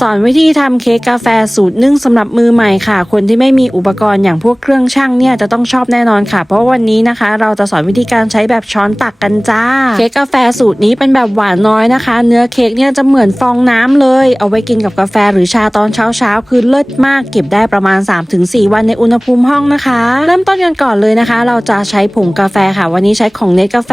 สอนวิธีทำเค้กกาแฟสูตรนึ่งสำหรับมือใหม่ค่ะ คนที่ไม่มีอุปกรณ์อย่างพวกเครื่องช่างเนี่ยจะต้องชอบแน่นอนค่ะ เพราะวันนี้นะคะ เราจะสอนวิธีการใช้แบบช้อนตักกันจ้า เค้กกาแฟสูตรนี้เป็นแบบหวานน้อยนะคะ เนื้อเค้กเนี่ยจะเหมือนฟองน้ำเลย เอาไว้กินกับกาแฟหรือชาตอนเช้าเช้าคือเลิศมากเก็บได้ประมาณ 3-4 วันในอุณหภูมิห้องนะคะ เริ่มต้นกันก่อนเลยนะคะ เราจะใช้ผงกาแฟค่ะ วันนี้ใช้ของเนตกาแฟ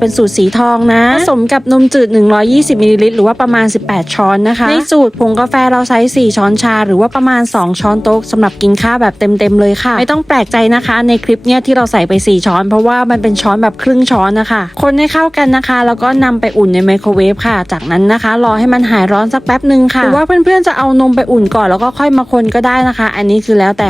เป็นสูตรสีทองนะผสมกับนมจืด 120มิลลิลิตรหรือว่าประมาณ 18 ช้อนนะคะในสูตรผงกาแฟเราใช้ 4 ช้อนชา หรือว่าประมาณ 2 ช้อนโต๊ะสำหรับกินข้าวแบบเต็มๆเลยค่ะ ไม่ต้องแปลกใจนะคะ ในคลิปเนี่ยที่เราใส่ไป 4 ช้อน เพราะว่ามันเป็นช้อนแบบครึ่งช้อนนะคะ คนให้เข้ากันนะคะ แล้วก็นำไปอุ่นในไมโครเวฟค่ะ จากนั้นนะคะรอให้มันหายร้อนสักแป๊บหนึ่งค่ะหรือว่าเพื่อนๆจะเอานมไปอุ่นก่อนแล้วก็ค่อยมาคนก็ได้นะคะ อันนี้คือแล้วแต่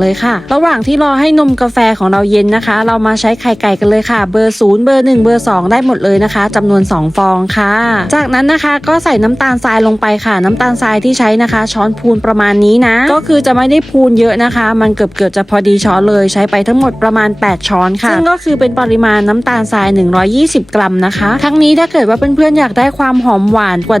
เลยค่ะ ระหว่างที่รอให้นมกาแฟของเราเย็นนะคะ เรามาใช้ไข่ไก่กันเลยค่ะ เบอร์ศูนย์เบอร์หนึ่งเบอร์สองได้หมดเลยนะคะจำนวน 2 ฟองค่ะ จากนั้นนะคะก็ใส่น้ำตาลทรายลงไปค่ะ น้ำตาลทรายที่ใช้นะคะช้อนพูนประมาณนี้นะ ก็คือจะไม่ได้พูนเยอะนะคะ มันเกือบเกือบๆจะพอดีช้อนเลยใช้ไปทั้งหมดประมาณ 8 ช้อนค่ะซึ่งก็คือเป็นปริมาณน้ำตาลทราย 120 กรัมนะคะ ทั้งนี้ถ้าเกิดว่าเพื่อนๆอยากได้ความหอมหวานกว่า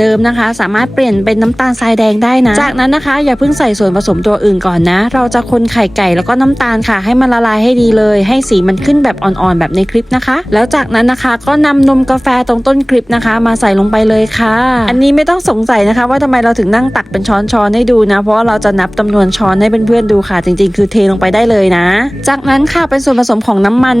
เดิมนะคะ สามารถเปลี่ยนเป็นน้ำตาลทรายแดงได้นะ จากนั้นนะคะ อย่าเพิ่งใส่ส่วนผสมตัวอื่นก่อนนะ เราจะคนไข่ไก่แล้วก็น้ำตาลค่ะ ให้มันละลายให้ดีเลย ให้สีมันขึ้นแบบอ่อนๆแบบในคลิปนะคะ แล้วจากนั้นนะคะก็นำนมกาแฟตรงต้นคลิปนะคะ มาใส่ลงไปเลยค่ะ อันนี้ไม่ต้องสงสัยนะคะ ว่าทำไมเราถึงนั่งตักเป็นช้อนๆให้ดูนะ เพราะว่าเราจะนับจำนวนช้อนให้เพื่อนๆดูค่ะ จริง ๆ คือเทลงไปได้เลยนะ จากนั้นค่ะเป็นส่วนผสมของน้ำมัน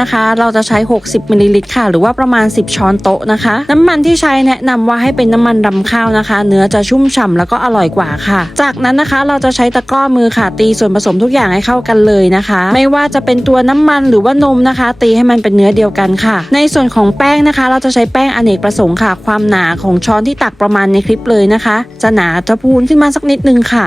นะคะ เราจะใช้ 60มิลลิลิตรค่ะ หรือว่าประมาณ 10 ช้อนโต๊ะนะคะ น้ำมันที่ใช้แนะนำว่าให้เป็นน้ำมันรำข้าวนะคะ เนื้อจะชุ่มฉ่ำแล้วก็อร่อยกว่าค่ะ จากนั้นนะคะเราจะใช้ตะกร้อมือค่ะ ตีส่วนผสมทุกอย่างให้เข้ากันเลยนะคะ ไม่ว่าจะเป็นตัวน้ำมันหรือว่านมนะคะ ตีให้มันเป็นเนื้อเดียวกันค่ะ ในส่วนของแป้งนะคะ เราจะใช้แป้งอเนกประสงค์ค่ะ ความหนาของช้อนที่ตักประมาณในคลิปเลยนะคะ จะหนาจะพูนขึ้นมาสักนิดนึงค่ะ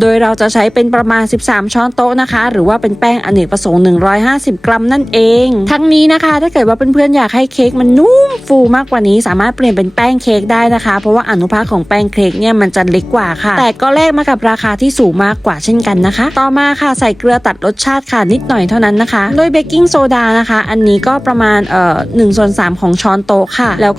โดยเราจะใช้เป็นประมาณ 13 ช้อนโต๊ะนะคะ หรือว่าเป็นแป้งอเนกประสงค์ 150 กรัมนั่นเอง ทั้งนี้นะคะ ถ้าเกิดว่าเพื่อนๆอยากให้เค้กมันนุ่ม ฟูมากกว่านี้สามารถเปลี่ยนเป็นแป้งเค้กได้นะคะ เพราะว่าอนุภาคของแป้งเค้กเนี่ยมันจะเล็กกว่าค่ะ แต่ก็แลกมากับราคาที่สูงมากกว่าเช่นกันนะคะ ต่อมาค่ะใส่เกลือตัดรสชาติค่ะนิดหน่อยเท่านั้นนะคะโดยเบกกิ้งโซดานะคะ อันนี้ก็ประมาณเอ่อหนึ่งส่วนสามของช้อนโต๊ะค่ะ แล้ว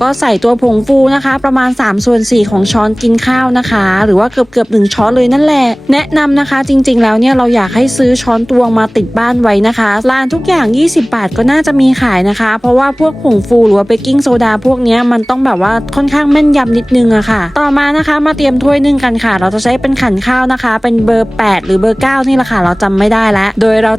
ก็ใส่ตัวผงฟูนะคะ ประมาณ3ส่วน4ของช้อนกินข้าวนะคะ หรือว่าเกือบเกือบหนึ่งช้อนเลยนั่นแหละ แนะนำนะคะ จริง ๆ แล้วเนี่ยเราอยากให้ซื้อช้อนตวงมาติดบ้านไว้นะคะร้านทุกอย่าง 20 บาทก็น่าจะมีขายนะคะ เพราะว่าพวกผงฟูหรือว่าเบกกิ้งโซดาพวกนี้มันต้องแบบว่าค่อนข้างแม่นยำนิดนึงอะค่ะ ต่อมานะคะมาเตรียมถ้วยนึ่งกันค่ะ เราจะใช้เป็นขันข้าวนะคะ เป็นเบอร์ 8 หรือเบอร์ 9 นี่แหละค่ะ เราจำไม่ได้แล้ว โดยเรา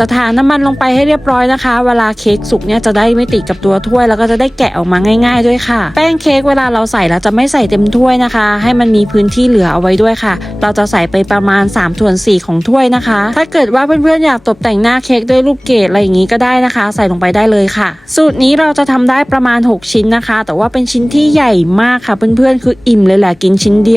จะทาน้ำมันลงไปให้เรียบร้อยนะคะ เวลาเค้กสุกเนี่ยจะได้ไม่ติดกับตัวถ้วย แล้วก็จะได้แกะออกมาง่าย ๆด้วยค่ะ แป้งเค้กเวลาเราใส่เราจะไม่ใส่เต็มถ้วยนะคะ ให้มันมีพื้นที่เหลือเอาไว้ด้วยค่ะ เราจะใส่ไปประมาณ3ส่วน4ของถ้วยนะคะ ถ้าเกิดว่าเพื่อนๆอยากตกแต่งหน้าเค้กด้วยลูกเกดอะไรอย่างนี้ก็ได้นะคะ ใส่ลงไปได้เลยค่ะ สูตรนี้เราจะทำได้ประมาณ 6 ชิ้นนะคะ แต่ว่าเป็นชิ้นที่ใหญ่มากค่ะเพื่อนๆคืออิ่มเลยแหละกินชิ้นเดี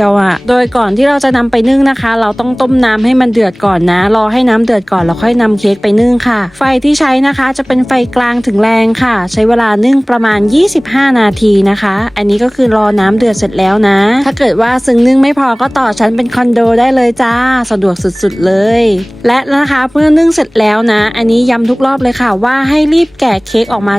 ยวอะ่ะ โดยก่อนที่เราจะนำไปนึ่งนะคะ เราต้องต้มน้ำให้มันเดือดก่อนนะ รอให้น้ำเดือดก่อนแล้วค่อยนำเค้กไปนึ่งค่ะ ไฟที่ใช้นะคะจะเป็นไฟกลางถึงแรงค่ะ ใช้เวลานึ่งประมาณ 25 นาทีนะคะ อันนี้ก็คือรอน้ำเดือดเสร็จแล้วนะ ถ้าเกิดว่าซึ้งนึ่งไม่พอก็ต่อชั้นเป็นคอนโดได้เลยจ้า สะดวกสุดๆเลย และนะคะเมื่อนึ่งเสร็จแล้วนะ อันนี้ย้ำทุกรอบเลยค่ะ ว่าให้รีบแกะเค้กออกมา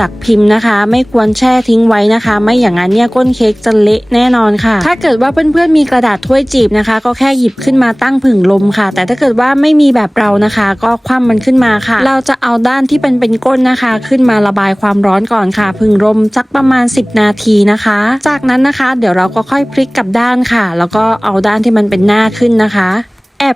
จากพิมพ์นะคะ ไม่ควรแช่ทิ้งไว้นะคะ ไม่อย่างนั้นเนี่ยก้นเค้กจะเละแน่นอนค่ะ ถ้าเกิดว่าเพื่อนๆมีกระดาษถ้วยจีบนะคะ ก็แค่หยิบขึ้นมาตั้งผึ่งลมค่ะ แต่ถ้าเกิดว่าไม่มีแบบเรานะคะ ก็คว่ำมันขึ้นมาค่ะ เราจะเอาด้านที่เป็นเป็นก้นนะคะ ขึ้นมาระบายความร้อนก่อนค่ะ ผึ่งลมสักประมาณ 10 นาทีนะคะ จากนั้นนะคะ เดี๋ยวเราก็ค่อยพลิกกลับด้านค่ะ แล้วก็เอาด้านที่มันเป็นหน้าขึ้นนะคะ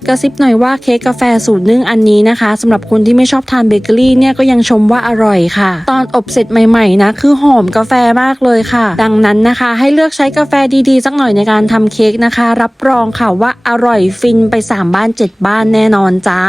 แอบกระซิบหน่อยว่าเค้กกาแฟสูตรนึ่งอันนี้นะคะสำหรับคนที่ไม่ชอบทานเบเกอรี่เนี่ยก็ยังชมว่าอร่อยค่ะ ตอนอบเสร็จใหม่ๆนะคือหอมกาแฟมากเลยค่ะ ดังนั้นนะคะ ให้เลือกใช้กาแฟดีๆสักหน่อยในการทำเค้กนะคะ รับรองค่ะว่าอร่อยฟินไป 3 บ้าน 7 บ้านแน่นอนจ้า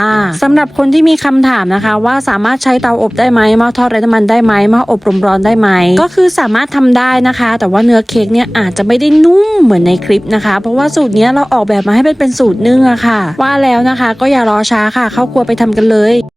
สำหรับคนที่มีคำถามนะคะ ว่าสามารถใช้เตาอบได้ไหมหม้อทอดไร้น้ำมันได้ไหมหม้ออบลมร้อนได้ไหมก็คือสามารถทำได้นะคะ แต่ว่าเนื้อเค้กเนี่ยอาจจะไม่ได้นุ่มเหมือนในคลิปนะคะ เพราะว่าสูตรนี้เราออกแบบมาให้เป็นเป็นสูตรนึ่งอะค่ะว่าแล้วนะคะ ก็อย่ารอช้าค่ะ เข้าครัวไปทำกันเลย